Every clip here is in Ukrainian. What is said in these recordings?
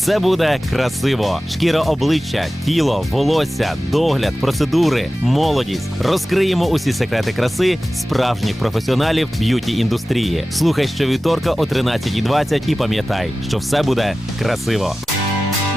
все буде красиво. Шкіра обличчя, тіло, волосся, догляд, процедури, молодість. Розкриємо усі секрети краси справжніх професіоналів б'юті індустрії. Слухай щовівторка о 13.20 і пам'ятай, що все буде красиво.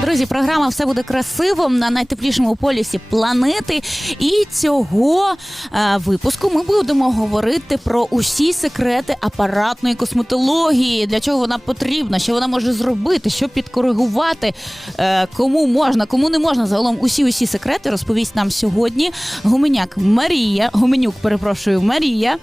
Друзі, програма все буде красиво на найтеплішому полюсі планети. І цього е, випуску ми будемо говорити про усі секрети апаратної косметології, для чого вона потрібна, що вона може зробити, що підкоригувати, е, кому можна, кому не можна. Загалом усі усі секрети розповість нам сьогодні. Гуменяк Марія, Гуменюк, перепрошую, Марія,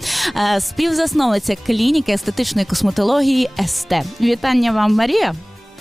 е, співзасновниця клініки естетичної косметології СТ. Вітання вам, Марія.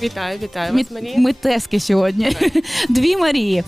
Вітаю, вітаю вас, Марія. ми тески сьогодні. Дві Марії.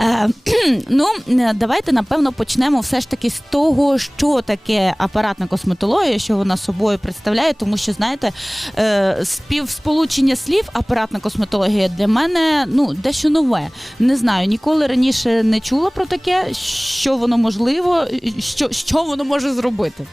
Е, ну, давайте напевно почнемо все ж таки з того, що таке апаратна косметологія, що вона собою представляє, тому що знаєте, е, співсполучення слів апаратна косметологія для мене ну дещо нове. Не знаю, ніколи раніше не чула про таке, що воно можливо, що, що воно може зробити.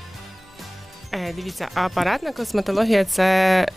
Е, дивіться, апаратна косметологія це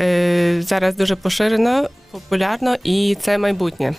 е, зараз дуже поширено, популярно і це майбутнє.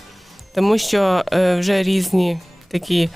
Тому що е, вже різні такі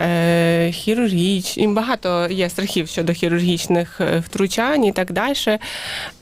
е, хірургічні, багато є страхів щодо хірургічних е, втручань і так далі.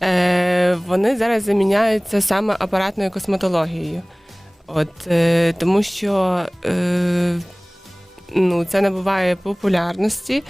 Е, вони зараз заміняються саме апаратною косметологією. От, е, тому що е, ну, це набуває популярності.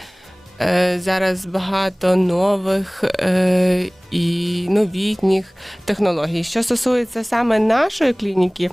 Е, Зараз багато нових е, і новітніх технологій. Що стосується саме нашої клініки,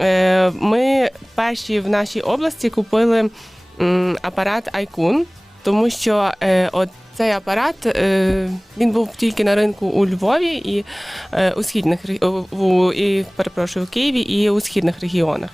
е, ми перші в нашій області купили апарат Айкун, тому що от цей апарат він був тільки на ринку у Львові і у східних у- і перепрошую у Києві і у східних регіонах.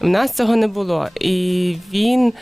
У нас цього не було, і він.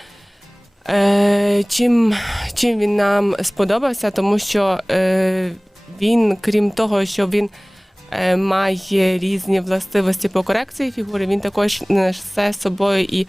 Е, чим, чим він нам сподобався, тому що е, він, крім того, що він е, має різні властивості по корекції фігури, він також несе з собою і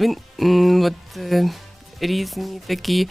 він от, різні такі.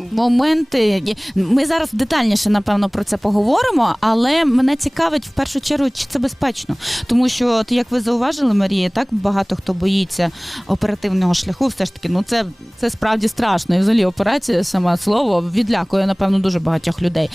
Е, моменти. Ми зараз детальніше, напевно, про це поговоримо, але мене цікавить в першу чергу, чи це безпечно. Тому що, от, як ви зауважили, Марія, так багато хто боїться оперативного шляху. Все ж таки, ну це, це справді страшно. І взагалі операція, саме слово, відлякує, напевно, дуже багатьох людей.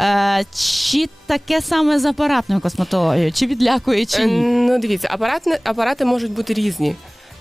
Е, чи таке саме з апаратною косметологією? Чи відлякує, чи Е, ні? Ну, дивіться, апарати, апарати можуть бути різні.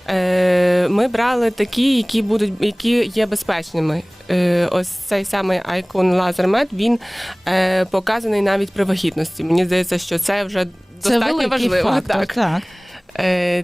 Е, Ми брали такі, які будуть, які є безпечними. Е, Ось цей самий Laser Med, він е, показаний навіть при вагітності. Мені здається, що це вже Це достатньо важливо. фактор, Так. так.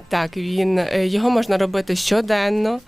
Так, він його можна робити щоденно.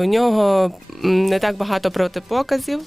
У нього не так багато протипоказів,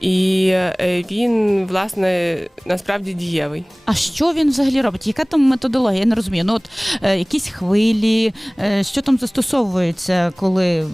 і е, він, власне, насправді дієвий. А що він взагалі робить? Яка там методологія? Я не розумію. Ну от е, якісь хвилі, е, що там застосовується, коли,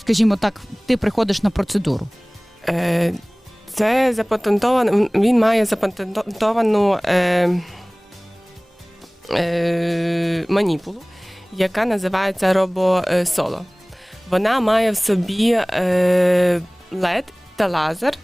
скажімо так, ти приходиш на процедуру? Е, Це запатентовано, він має запатентовану е, е, маніпулу, яка називається робосоло. Вона має в собі е, LED та лазер.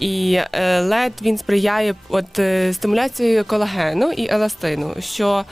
І е, LED він сприяє от, е, стимуляції колагену і еластину, що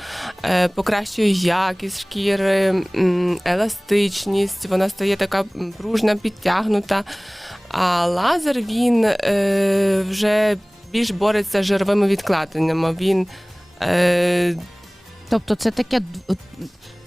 е, покращує якість шкіри, еластичність, вона стає така пружна, підтягнута. А лазер він вже більш бореться з жировими відкладеннями. Він Тобто це таке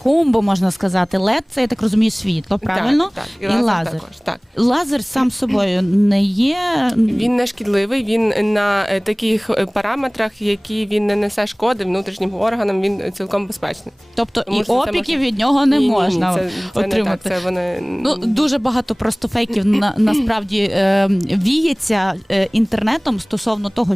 комбо, можна сказати. LED – це, я так розумію, світло, правильно? Так, так, І і, лазер, також. Так. Лазер сам собою не є. Він не шкідливий, він на е, таких е, параметрах, які він не несе шкоди внутрішнім органам, він цілком безпечний. Тобто Тому і опіків можна- від нього не Ні, ні, ні, можна. це, це не отримати. так. Це вони Ну дуже багато просто фейків на насправді е, віється е, інтернетом стосовно того,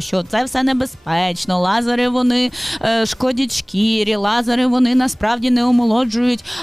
що це все небезпечно. Лазери вони е, шкодять шкірі, лазери вони насправді не омолоджують,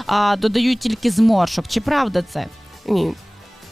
а додають тільки зморшок. Чи правда це? ні.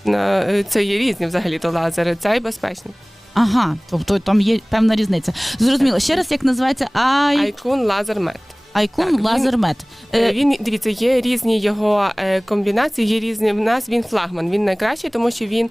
На, е, це є різні взагалі то лазери. Цей безпечний. Ага, тобто там є певна різниця. Зрозуміло. Ще раз як називається Ай... Айкун лазер мед. Айкун так, він- Лазермет. Е, Е, Він дивіться, є різні його комбінації, є різні. В нас він флагман. Він найкращий, тому що він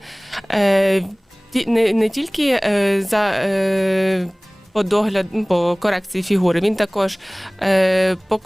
е, не, не тільки е, за. Е, по догляду по корекції фігури. Він також е, по,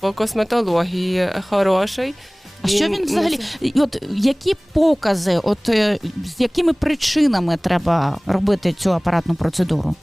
по косметології хороший. А що він взагалі? От які покази, от е, з якими причинами треба робити цю апаратну процедуру?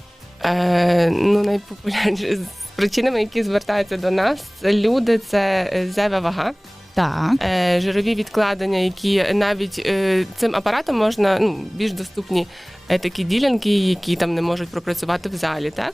Е, ну, найпопулярніші з причинами, які звертаються до нас, люди, це е, зайва вага. Так. е, жирові відкладення, які навіть е, цим апаратом можна ну, більш доступні е, такі ділянки, які там не можуть пропрацювати в залі, так?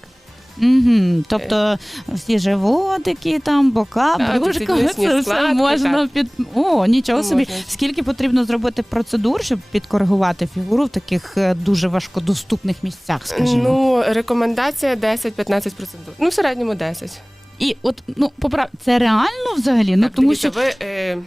Угу. Тобто всі животики, там, бока, Так, брюшка, ці це все складки, можна під. О, нічого собі. Можна. Скільки потрібно зробити процедур, щоб підкоригувати фігуру в таких е, дуже важкодоступних місцях, скажімо? Ну, рекомендація 10-15 процедур. Ну, в середньому 10. І от ну поправ, це реально взагалі? ну так, тому дивіться, що ви е,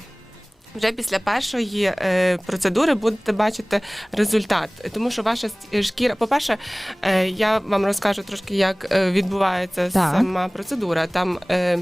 вже після першої е, процедури будете бачити результат. Тому що ваша шкіра, по-перше, е, я вам розкажу трошки, як е, відбувається Так. сама процедура. Там е,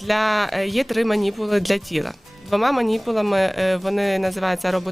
для, е, є три маніпули для тіла. Двома маніпулами е, вони називаються.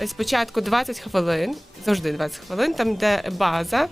Е, Спочатку 20 хвилин, завжди 20 хвилин, там де база,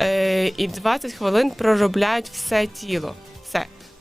е, і 20 хвилин проробляють все тіло.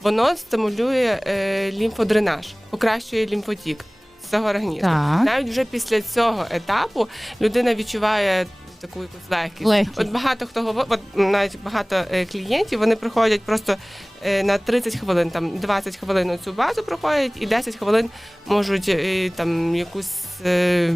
Воно стимулює е, лімфодренаж, покращує лімфотік з цього організму. так, Навіть вже після цього етапу людина відчуває таку якусь легкість. легкість. От багато хто говорить, от навіть багато е, клієнтів вони приходять просто е, на 30 хвилин, там 20 хвилин цю базу проходять, і 10 хвилин можуть е, там якусь е,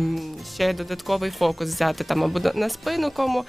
ще додатковий фокус взяти там або на спину кому,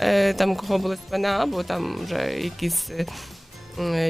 е, там кого була спина, або там вже якісь е,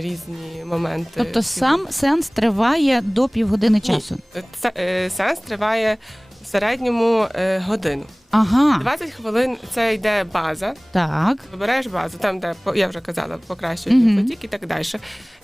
різні моменти. Тобто сам сеанс триває до півгодини Ні. часу. Це, е, сеанс триває в середньому е, годину. Ага, 20 хвилин це йде база. так. Вибираєш базу, там, де я вже казала, покращує Мгм. потік і так далі.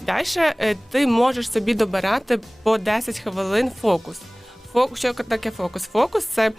Далі е, ти можеш собі добирати по 10 хвилин фокус. Фокус, що таке фокус? Фокус це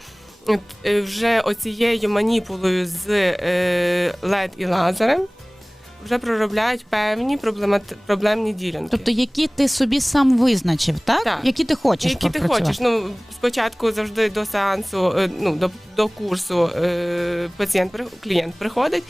е, вже оцією маніпулою з е, LED і лазером. Вже проробляють певні проблемати- проблемні ділянки. Тобто, які ти собі сам визначив, так? Так. Які ти хочеш Які ти хочеш. Ну, спочатку завжди до сеансу, е, ну, до, до курсу е, пацієнт, клієнт приходить,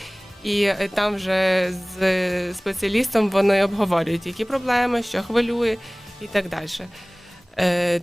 і е, там вже з спеціалістом вони обговорюють, які проблеми, що хвилює і так далі.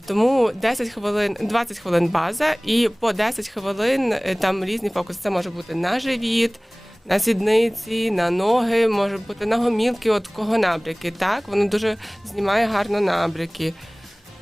Тому 10 хвилин, 20 хвилин база, і по 10 хвилин там різні фокуси. Це може бути на живіт, на сідниці, на ноги, може бути на гомілки, от кого набряки. Так, воно дуже знімає гарно набряки.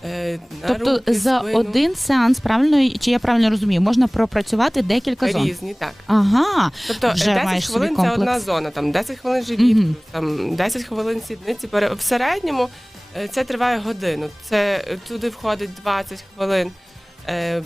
Е, на Тобто руки, за спину. один сеанс, правильно, чи я правильно розумію, можна пропрацювати декілька зон. різні, так. Ага, Тобто Вже 10 маєш собі хвилин це комплекс. одна зона, там 10 хвилин живіт, Мгм. там 10 хвилин сідниці. Пере- В середньому е, це триває годину. Це е, туди входить 20 хвилин е, м,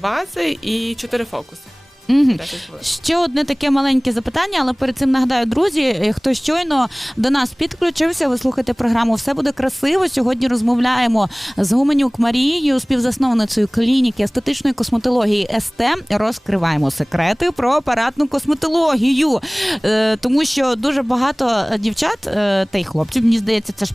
бази і 4 фокуси. Угу. 10. Ще одне таке маленьке запитання, але перед цим нагадаю, друзі, е, хто щойно до нас підключився, ви слухаєте програму Все буде красиво. Сьогодні розмовляємо з Гуменюк Марією, співзасновницею клініки естетичної косметології СТ. Розкриваємо секрети про апаратну косметологію. Е, тому що дуже багато дівчат е, та й хлопців, мені здається, це ж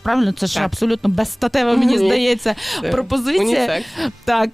правильно, це ж Так. абсолютно безстатева, мені здається. Пропозиція унісекс. Так,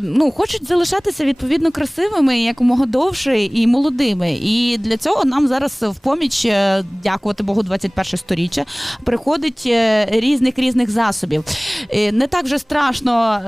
ну хочуть залишатися відповідно красивими якомога довше і молодими. І для цього нам зараз в поміч, е, дякувати Богу, 21 сторіччя, приходить е, різних різних засобів. Е, не так же страшно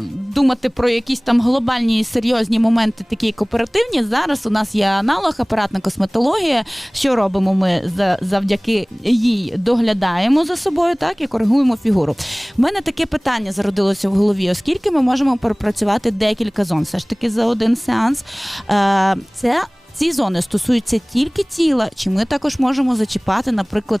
думати про якісь там глобальні серйозні моменти, такі як оперативні. Зараз у нас є аналог, апаратна косметологія. Що робимо ми за- завдяки їй? Доглядаємо за собою, так і коригуємо фігуру. У мене таке питання зародилося в голові, оскільки ми можемо пропрацювати декілька зон, все ж таки за один сеанс. Е, це ці зони стосуються тільки тіла, чи ми також можемо зачіпати, наприклад,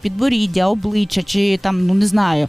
підборіддя, обличчя, чи там, ну не знаю,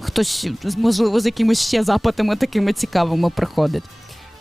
хтось можливо з якимись ще запитами такими цікавими приходить.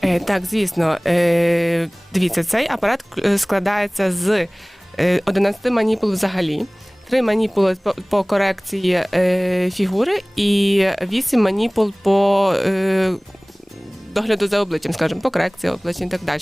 Е, так, звісно. Е, дивіться, цей апарат складається з е, 11 маніпул взагалі. Три маніпули по, корекції фігури і 8 маніпул по догляду за обличчям, скажімо, по корекції обличчя і так далі.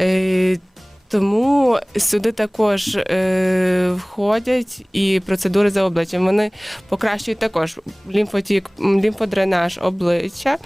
Е, тому сюди також е, входять і процедури за обличчям. Вони покращують також лімфотік, лімфодренаж обличчя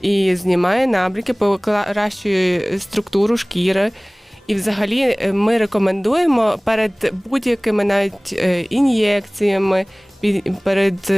і знімає набряки, покращує структуру шкіри І взагалі е, ми рекомендуємо перед будь-якими навіть е, ін'єкціями, перед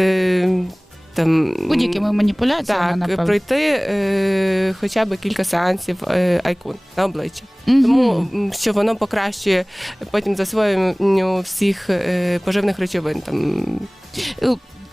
там Будь-якими маніпуляціями, так, напевно. пройти е, хоча б кілька сеансів е, айкун на обличчя. угу. Тому що воно покращує потім засвоєнню всіх е, поживних речовин. Там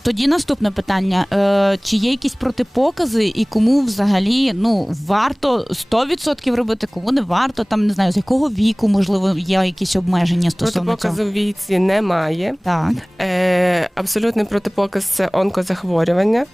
Тоді наступне питання: е, чи є якісь протипокази, і кому взагалі ну варто 100% робити, кому не варто, там не знаю, з якого віку можливо є якісь обмеження стосовно цього. протипоказу в віці немає. Так. Е, абсолютний протипоказ це онкозахворювання.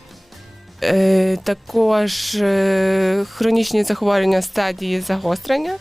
Е, також е, хронічні захворювання стадії загострення.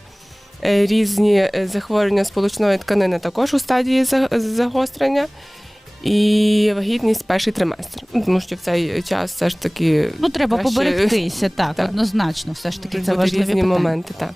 Е, різні е, захворювання сполучної тканини також у стадії загострення. І вагітність перший триместр. Ну, Тому що в цей час все ж таки Ну треба Краще- поберегтися, так, Так. однозначно, все ж таки можуть це важливі різні питання. моменти. Так.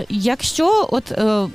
Е, якщо от е,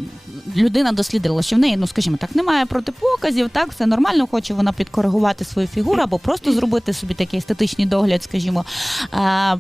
людина дослідила, що в неї, ну скажімо так, немає протипоказів, так все нормально, хоче вона підкоригувати свою фігуру або просто зробити собі такий естетичний догляд, скажімо, е,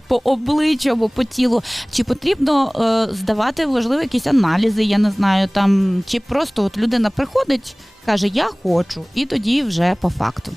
по обличчю або по тілу. Чи потрібно е, здавати важливі якісь аналізи? Я не знаю, там чи просто от людина приходить, каже, я хочу, і тоді вже по факту.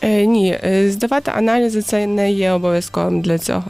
Е, ні, е, здавати аналізи це не є обов'язковим для цього.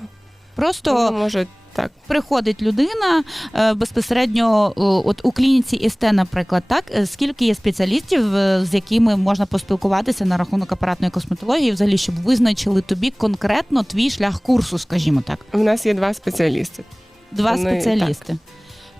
Просто може так. приходить людина е, безпосередньо от у клініці СТ, наприклад, так е, скільки є спеціалістів, з якими можна поспілкуватися на рахунок апаратної косметології, взагалі, щоб визначили тобі конкретно твій шлях курсу, скажімо так, У нас є два спеціалісти. два Вони- спеціалісти.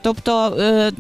Тобто, е,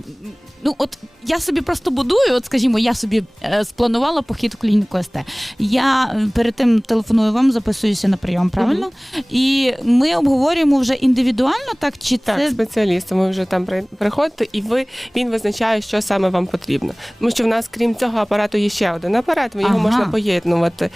ну от я собі просто будую, от скажімо, я собі е, спланувала похід у клініку СТ. Я е, перед тим телефоную вам, записуюся на прийом, правильно? І ми обговорюємо вже індивідуально, так чи Так, це спеціалістом ви вже там при- приходите, і ви він визначає, що саме вам потрібно. Тому що в нас, крім цього апарату, є ще один апарат, його Ага. можна поєднувати.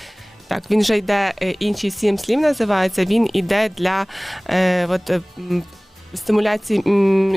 Так, він вже йде е, інший сім слів називається. Він іде для е, от, е, м, стимуляції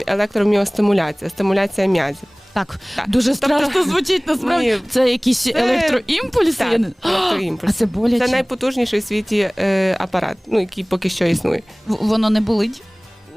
електроміостимуляція, стимуляція м'язів. Так, Так. дуже Тобто- страшно звучить насправді. Ні. Це якісь Це- електроімпульси. Так, електроімпульси. А це боляче. Це найпотужніший в світі е, апарат, ну який поки що існує. В- Воно не болить.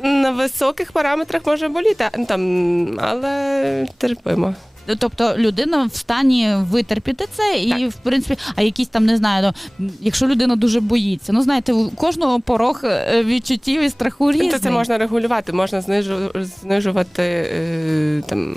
На високих параметрах може боліти, там, але терпимо. Тобто людина в стані витерпіти це, і Так. в принципі, а якісь там не знаю, ну, якщо людина дуже боїться. Ну знаєте, у кожного порог е, відчуттів і страху різний. То це можна регулювати, можна знижу- знижувати е, там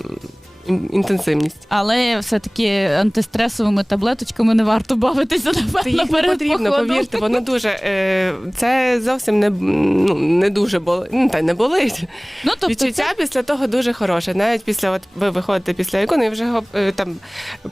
інтенсивність. Але все-таки антистресовими таблеточками не варто бавитися Це їх не потрібно, походом. повірте, воно дуже е, це зовсім не ну не дуже болить. Ну та не болить. Ну тобто Відчуття це після того дуже хороше. Навіть після от ви виходите після ікони, і вже е, там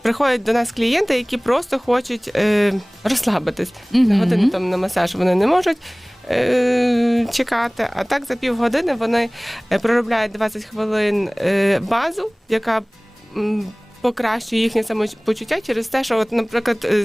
приходять до нас клієнти, які просто хочуть е, розслабитись. На годину там на масаж вони не можуть чекати. А так за півгодини вони е, проробляють 20 хвилин е, базу, яка покращує їхнє самопочуття через те, що, от, наприклад, е,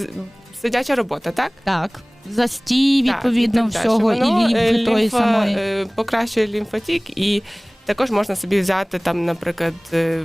сидяча робота, так? так. Застій, відповідно, так всього, і Воно, е, лімфи тої самої. е, покращує лімфотік, і також можна собі взяти там, наприклад. е,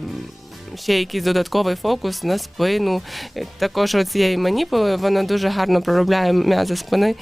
Ще якийсь додатковий фокус на спину. Е, Також цієї маніпули вона дуже гарно проробляє м'язи спини.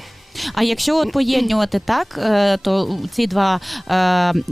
А якщо от поєднувати так, е, то ці два е,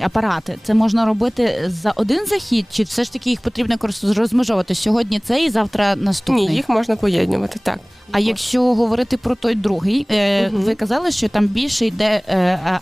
апарати це можна робити за один захід, чи все ж таки їх потрібно розмежовувати сьогодні цей, завтра наступний? Ні, їх можна поєднувати так. А якщо говорити про той другий, Мгм. ви казали, що там більше йде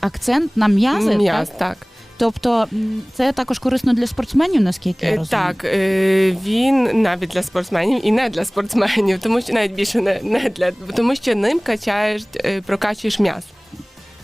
акцент на м'язи. м'яз, так? так. Тобто це також корисно для спортсменів, наскільки я Е, розумію? Так, е, він навіть для спортсменів і не для спортсменів, тому що навіть більше не, не для тому, що ним качаєш, е, прокачуєш м'яз.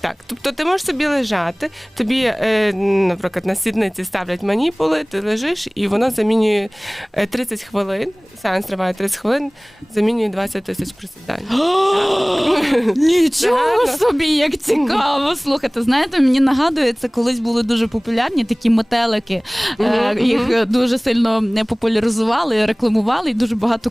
Так, тобто ти можеш собі лежати, тобі, е, наприклад, на сідниці ставлять маніпули, ти лежиш, і воно замінює е, 30 хвилин. Сеанс триває 30 хвилин, замінює 20 тисяч присідань. Нічого собі, як цікаво. Слухайте, знаєте, мені нагадує, це колись були дуже популярні такі метелики. Е, Їх е, дуже сильно не популяризували, рекламували і дуже багато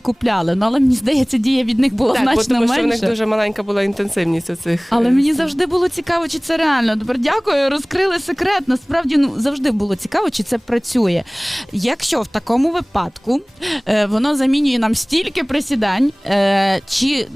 купляли. Ну але мені здається, дія від них була значно тому що в них дуже маленька була інтенсивність у цих. Але е, мені завжди було цікаво, цікаво, чи це реально. Тепер дякую, розкрили секрет. Насправді ну завжди було цікаво, чи це працює. Якщо в такому випадку е, воно замінює нам стільки присідань, е, чи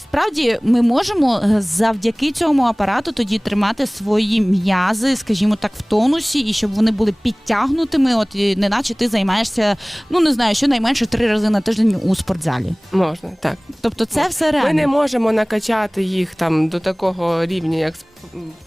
справді ми можемо е, завдяки цьому апарату тоді тримати свої м'язи, скажімо так, в тонусі, і щоб вони були підтягнутими, от і неначе ти займаєшся, ну не знаю, щонайменше три рази на тиждень у спортзалі. Можна, так. Тобто це все реально. Ми не можемо накачати їх там до такого рівня, як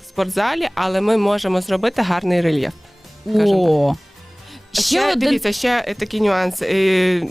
в спортзалі, але ми можемо зробити гарний рельєф. скажімо О. Ще, Ще один дивіться, ще е, такий нюанс. Е,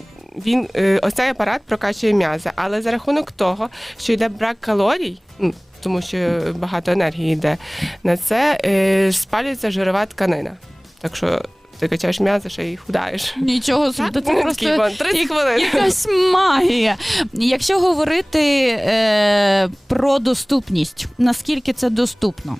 Він е, ось цей апарат прокачує м'язи, але за рахунок того, що йде брак калорій, ну, тому що багато енергії йде на це, е, спалюється жирова тканина. Так що ти качаєш м'язи, ще й худаєш. нічого собі, то це просто вон, 30 хвилин. якась магія. Якщо говорити е, про доступність, наскільки це доступно?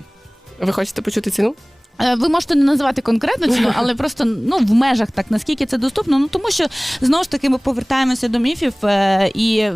Ви хочете почути ціну? Е, Ви можете не називати конкретну ціну, але просто ну в межах так наскільки це доступно. Ну тому що знову ж таки ми повертаємося до міфів, е, і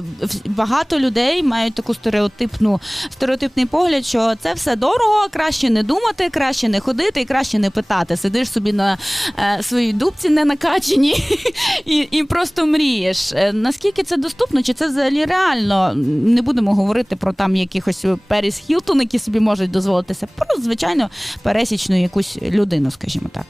багато людей мають таку стереотипну стереотипний погляд, що це все дорого, краще не думати, краще не ходити і краще не питати. Сидиш собі на е, своїй дубці не накачені і, і просто мрієш. Наскільки це доступно? Чи це взагалі реально? Не будемо говорити про там якихось Періс Хілтон, які собі можуть дозволитися. Про звичайно пересічну якусь людину, скажімо так.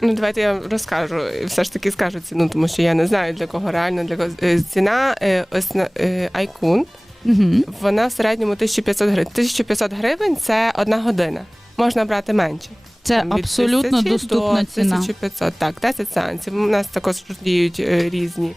Ну, давайте я розкажу. Все ж таки скажу ціну, тому що я не знаю для кого реально для кого Е, ціна е, ось на е, Айкун. Угу. Вона в середньому 1500 гривень. 1500 гривень це одна година. Можна брати менше. Це Там від абсолютно 1000 доступна до ціна. 1500, так, 10 сеансів. У нас також діють різні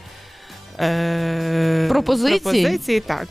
е, Пропозиції? пропозиції. Так.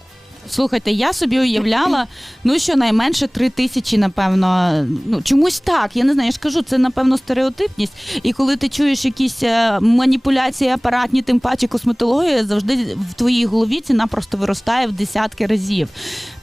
Слухайте, я собі уявляла, ну що найменше три тисячі, напевно. Ну чомусь так. Я не знаю, я ж кажу, це напевно стереотипність. І коли ти чуєш якісь е, маніпуляції апаратні, тим паче косметологія, завжди в твоїй голові ціна просто виростає в десятки разів.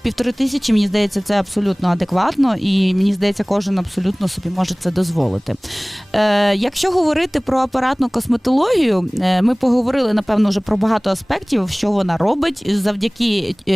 Півтори тисячі, мені здається, це абсолютно адекватно, і мені здається, кожен абсолютно собі може це дозволити. Е, якщо говорити про апаратну косметологію, е, ми поговорили напевно вже про багато аспектів, що вона робить завдяки е,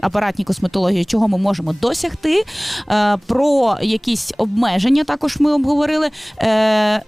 апаратній косметології, чого ми можемо досягти. Е, про якісь обмеження також ми обговорили. Е,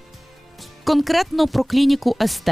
Конкретно про клініку СТ.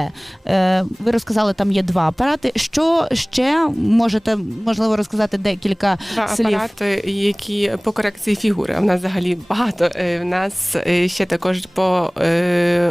Е, ви розказали, там є два апарати. Що ще можете можливо розказати декілька Два слів? апарати, які по корекції фігури. В нас взагалі багато. В нас ще також по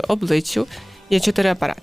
обличчю є чотири апарати.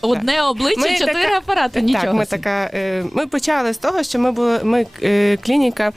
Одне обличчя, Ми чотири така- апарати. Нічого. Так, ми собі. така. е, Ми почали з того, що ми були ми е, клініка.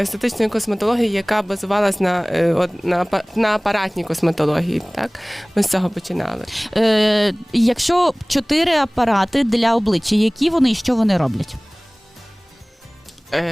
Естетичної косметології, яка базувалась на, е, на, на апаратній косметології. Так? Ми з цього починали. Е, якщо чотири апарати для обличчя, які вони і що вони роблять?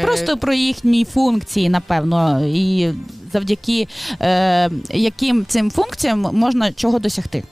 Просто про їхні функції, напевно, і завдяки е, яким цим функціям можна чого досягти.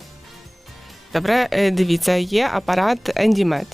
Добре, е, дивіться, є апарат EndyMed.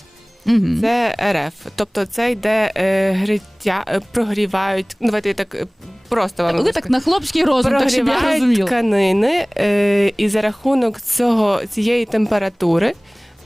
Угу. Це РФ. Тобто це йде е, гриття, е, прогрівають. ну, Давайте я так е, просто вам Ви так на хлопський розум, так щоб я розуміла. тканини, е, і за рахунок цього цієї температури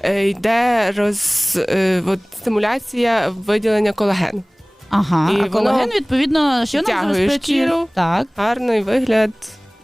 е, йде роз, е, от, стимуляція виділення колагену. Ага, і а колаген, відповідно, що нам забезпечує? шкіру. Так, Гарний вигляд.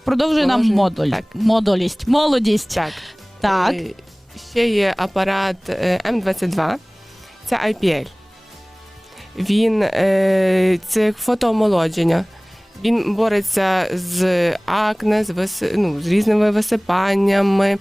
продовжує нам Положення. модуль, Так. модулість, молодість. Так. Так. Е, Ще є апарат е, М22, це IPL. Він е, це фотоомолодження. Він бореться з акне, з, вис... ну, з різними висипаннями,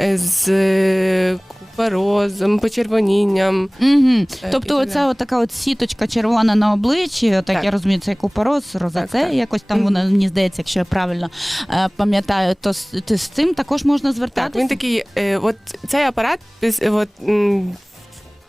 з куперозом, почервонінням. Угу. Е, Тобто, оця от така от сіточка червона на обличчі, так, Так. я розумію, це купороз, розоце, Так, так. якось там воно мені здається, якщо я правильно е, пам'ятаю, то з, то з цим також можна звертатися. Так, він такий, е, от цей апарат, піс- от,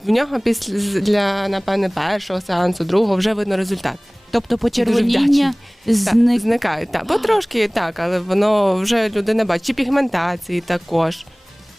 в нього після для, напевне, першого сеансу, другого вже видно результат. Тобто почервоніння Так, зник... зникають. Так, потрошки так, але воно вже людина бачить. Чи пігментації також.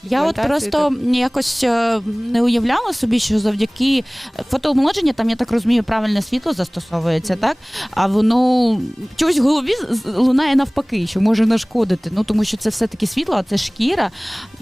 Я от просто якось е, не уявляла собі, що завдяки фотоомолодження, там я так розумію, правильне світло застосовується, так? А воно чогось в голові лунає навпаки, що може нашкодити. Ну тому що це все-таки світло, а це шкіра.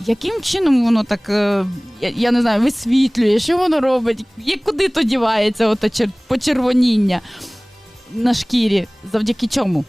Яким чином воно так, е, я, не знаю, висвітлює, що воно робить? Як куди то дівається ото чер- почервоніння? на шкірі? Завдяки чому?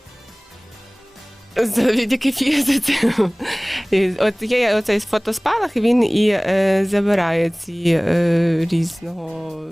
Завдяки фізиці. От є оцей фотоспалах, він і е, забирає ці е, різного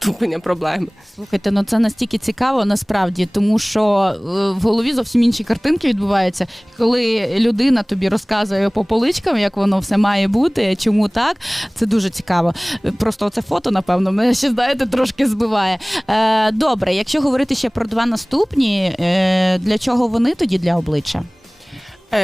ступеня проблеми. Слухайте, ну це настільки цікаво насправді, тому що е, в голові зовсім інші картинки відбуваються. Коли людина тобі розказує по поличкам, як воно все має бути, чому так, це дуже цікаво. Просто це фото, напевно, мене ще знаєте, трошки збиває. Е, добре, якщо говорити ще про два наступні, е, для чого вони тоді для обличчя?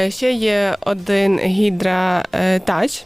Ще є один гідра тач.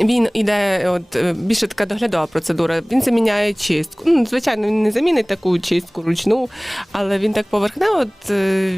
Він іде, от е, більше така доглядова процедура. Він заміняє чистку. Ну, звичайно, він не замінить таку чистку ручну, але він так поверхнево, от е,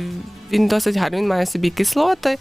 він досить гарний. Він має собі кислоти.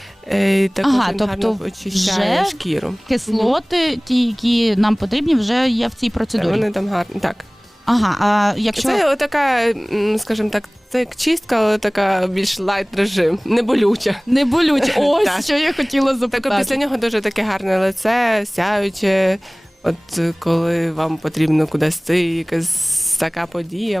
е, і Також Ага, він тобто гарно очищає вже шкіру. Кислоти, ті, які нам потрібні, вже є в цій процедурі. Вони там гарні. Так. Ага, а якщо Це така, скажімо так, це як чистка, але така більш лайт режим, не болюча. не ось Так. що я хотіла запитати. Так, після нього дуже таке гарне лице, сяюче. От е, коли вам потрібно кудись йти, якась така подія,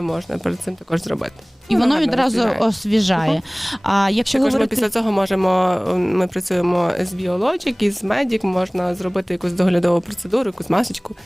можна перед цим також зробити. І воно гарно відразу освіжає. освіжає. А якщо Також ми говорити після цього можемо, ми працюємо з біологік і з медік, можна зробити якусь доглядову процедуру, якусь масочку.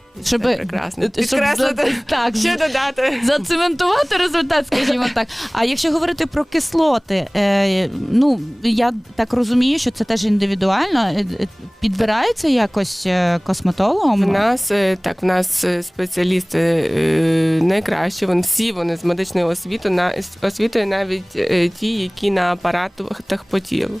Щоб- це прекрасно. щоб Підкреслити, так, що додати. зацементувати результат, скажімо так. А якщо говорити про кислоти, е, ну я так розумію, що це теж індивідуально. Е, е, Підбирається якось е, косметологом. В нас е, так, в нас е, спеціалісти е, найкращі. Вони всі вони з медичною освітою, на освітою навіть е, ті, які на апаратах по тілу,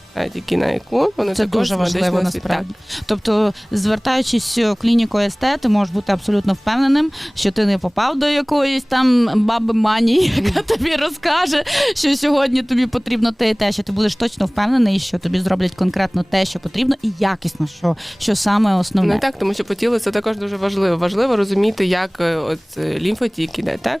навіть які на ЕКУ, вони Це також дуже важливо насправді. Тобто, звертаючись в клініку СТ, ти можеш бути абсолютно впевненим, що ти не попав до якоїсь там баби мані, яка тобі розкаже, що сьогодні тобі потрібно те і те, що ти будеш точно впевнений, що тобі зроблять конкретно те, що потрібно, і якісно, що, що саме основне. Ну так, тому що по тілу це також дуже важливо. Важливо розуміти, як е, от е, лімфотік іде, так?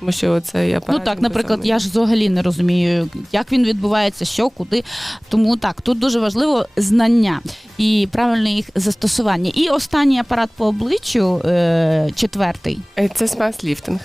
Тому що це апарат. Ну так, наприклад, я ж взагалі не розумію, як він відбувається, що, куди. Тому так, тут дуже важливо знання і правильне їх застосування. І останній апарат по обличчю, е, четвертий. Е, це смаз-ліфтинг.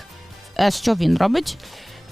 Е, що він робить?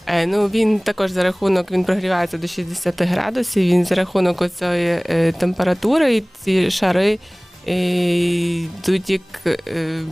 Е, Ну він також за рахунок він прогрівається до 60 градусів. Він за рахунок оцієї е, температури і ці шари йдуть е,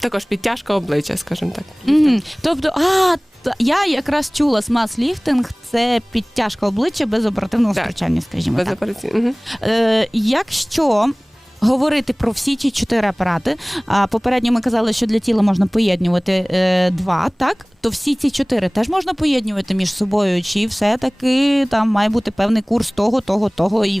також підтяжка обличчя, скажімо так. Угу. Тобто, а я якраз чула смаз-ліфтинг – це підтяжка обличчя без оперативного Так. втручання, скажімо Без так. операції. Мгм. Е, якщо говорити про всі ті чотири апарати, а попередньо ми казали, що для тіла можна поєднувати е, два, так? То всі ці чотири теж можна поєднувати між собою, чи все-таки там має бути певний курс того, того, того і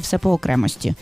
все по окремості?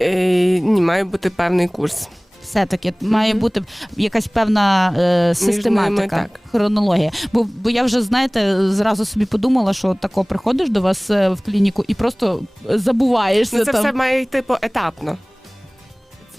Е, Ні, має бути певний курс. Все-таки має бути якась певна е, систематика, ними, так. хронологія. Бо, бо я вже, знаєте, зразу собі подумала, що тако приходиш до вас е, в клініку і просто забуваєшся Ну, це там. все має йти поетапно.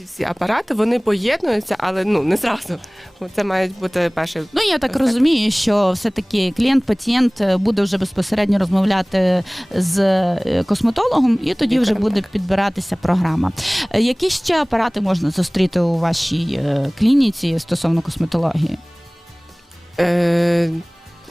Ці всі апарати вони поєднуються, але ну не зразу. Це має бути перше. Ну я так розумію, що все-таки клієнт-пацієнт е, буде вже безпосередньо розмовляти з е, косметологом, і тоді вже буде підбиратися програма. Е, Які ще апарати можна зустріти у вашій клініці стосовно косметології? Е,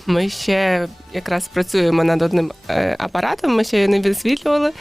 Ми ще якраз працюємо над одним апаратом. Ми ще не висвітлювали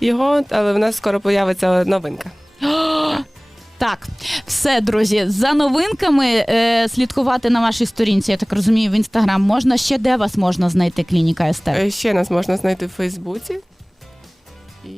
його, але в нас скоро появиться новинка. Так, все, друзі, за новинками е, слідкувати на вашій сторінці, я так розумію, в інстаграм можна. Ще де вас можна знайти клініка СТ? Е, Ще нас можна знайти в Фейсбуці. І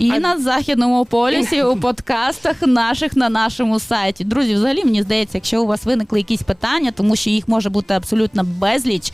І А- на західному полюсі у подкастах наших на нашому сайті. Друзі, взагалі мені здається, якщо у вас виникли якісь питання, тому що їх може бути абсолютно безліч,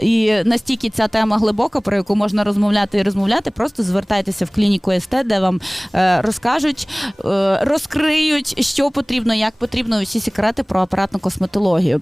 і настільки ця тема глибока, про яку можна розмовляти і розмовляти, просто звертайтеся в клініку СТ, де вам е, розкажуть, е, розкриють, що потрібно, як потрібно, усі секрети про апаратну косметологію.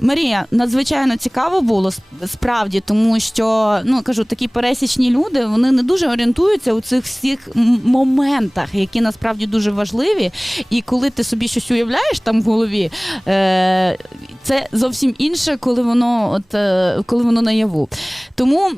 Марія, надзвичайно цікаво було справді, тому що ну кажу, такі пересічні люди вони не дуже орієнтуються у цих всіх моментах, які насправді дуже важливі. І коли ти собі щось уявляєш там в голові, е- це зовсім інше, коли воно от е- коли воно наяву. Тому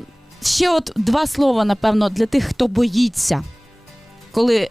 ще от два слова, напевно, для тих, хто боїться, коли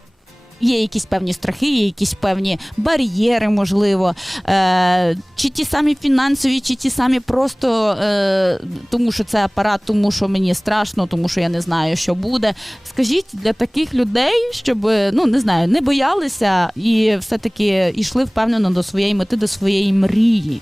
Є якісь певні страхи, є якісь певні бар'єри, можливо, е, чи ті самі фінансові, чи ті самі просто е, тому, що це апарат, тому що мені страшно, тому що я не знаю, що буде. Скажіть для таких людей, щоб ну не знаю, не боялися і все-таки йшли впевнено до своєї мети, до своєї мрії.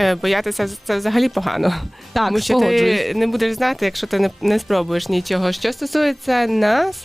Е, Боятися це взагалі погано. Так, Тому що ти не будеш знати, якщо ти не, не спробуєш нічого. Що стосується нас,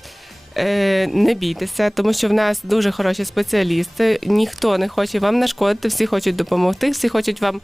не бійтеся, тому що в нас дуже хороші спеціалісти. Ніхто не хоче вам нашкодити, всі хочуть допомогти, всі хочуть вам,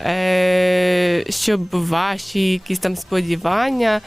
е, щоб ваші якісь там сподівання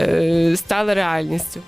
е, стали реальністю.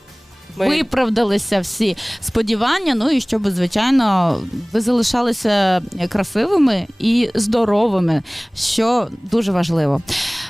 Ми- Виправдалися всі сподівання. Ну і щоб, звичайно, ви залишалися красивими і здоровими, що дуже важливо.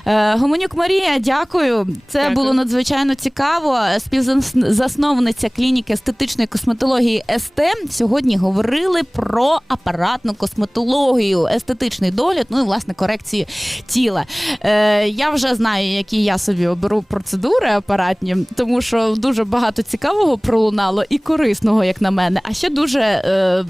Е, Гомонюк Марія, дякую. Це Дякую. було надзвичайно цікаво. Співзасновниця клініки естетичної косметології СТ. Сьогодні говорили про апаратну косметологію, естетичний догляд, ну і власне корекцію тіла. Е, я вже знаю, які я собі оберу процедури апаратні, тому що дуже багато цікавого пролунало і корисного, як на мене. А ще дуже, е,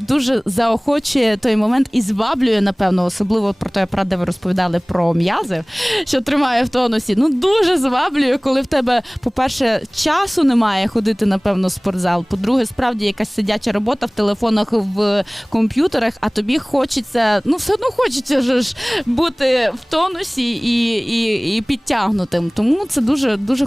дуже заохочує той момент і зваблює, напевно, особливо про апарат, де ви розповідали про м'язи, що тримає в тонусі. Ну дуже зваблює, коли в тебе, по-перше, часу немає ходити, напевно, в спортзал. По-друге, справді якась сидяча робота в телефонах, в комп'ютерах, а тобі хочеться, ну все одно хочеться ж бути в тонусі і, і, і підтягнутим. Тому це дуже дуже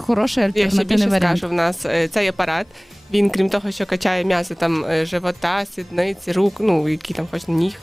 хороший Я ще більше варіант. скажу, в нас е, цей апарат. Він, крім того, що качає м'язи там е, живота, сідниці, рук, ну які там хоч ніг.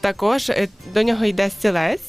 Також е, до нього йде стілець,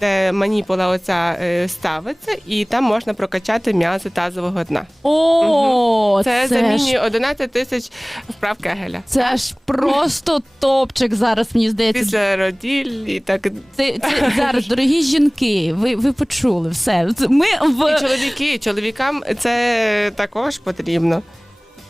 де маніпула оця е, ставиться, і там можна прокачати м'язи тазового дна. О, Це, це, ж, замінює 11 тисяч вправ Кегеля. це ж просто топчик зараз, мені здається. Після роділь і так. Це, це зараз, дорогі жінки, ви, ви почули все. Це Ми в І чоловіки, чоловікам це також потрібно.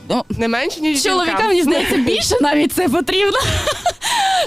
Ну, Не менше, ніж чоловікам, жінкам. мені здається, більше навіть це потрібно.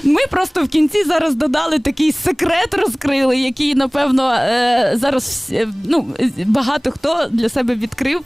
Ми просто в кінці зараз додали такий секрет, розкрили, який, напевно, е, зараз всі- ну, багато хто для себе відкрив,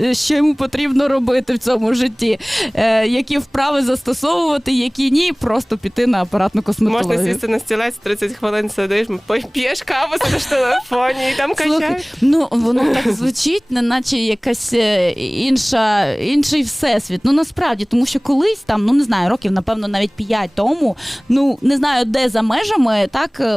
е, що йому потрібно робити в цьому житті, Е, які вправи застосовувати, які ні, просто піти на апаратну косметологію. Можна сісти на стілець, 30 хвилин сидиш, п'єш каву, сидиш в телефоні і там качаєш. ну воно так звучить, не наче якась е, інша, інший всесвіт. Ну насправді, тому що колись там, ну не знаю, років, напевно, навіть 5 тому, ну не знаю, де за межами так е,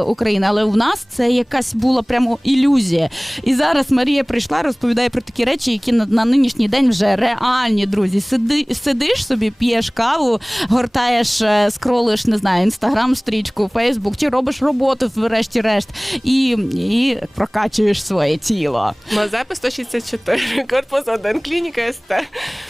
України, але у нас це якась була прямо ілюзія. І зараз Марія прийшла, розповідає про такі речі, які на, на нинішній день вже реальні, друзі. Сиди, сидиш собі, п'єш каву, гортаєш, е, скролиш, не знаю, інстаграм, стрічку, Фейсбук, чи робиш роботу, врешті-решт, і, і прокачуєш своє тіло. Мазепи 164, корпус 1, клініка СТ.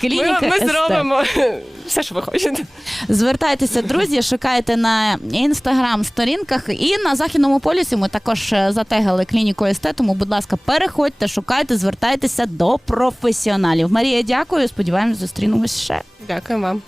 Клініка ми, ми СТ. зробимо все, що ви хочете. Звертайтеся, друзі, шукайте на інстаграм-сторінках і на західному полюсі. Ми також е, затегали клініку СТ, тому, будь ласка, переходьте, шукайте, звертайтеся до професіоналів. Марія, дякую. Сподіваємось, зустрінемось ще. Дякую вам.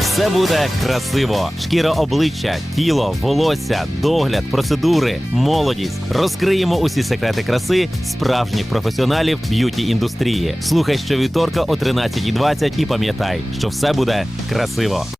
Все буде красиво. Шкіра обличчя, тіло, волосся, догляд, процедури, молодість. Розкриємо усі секрети краси справжніх професіоналів б'юті індустрії. Слухай щовівторка о 13.20 і пам'ятай, що все буде красиво.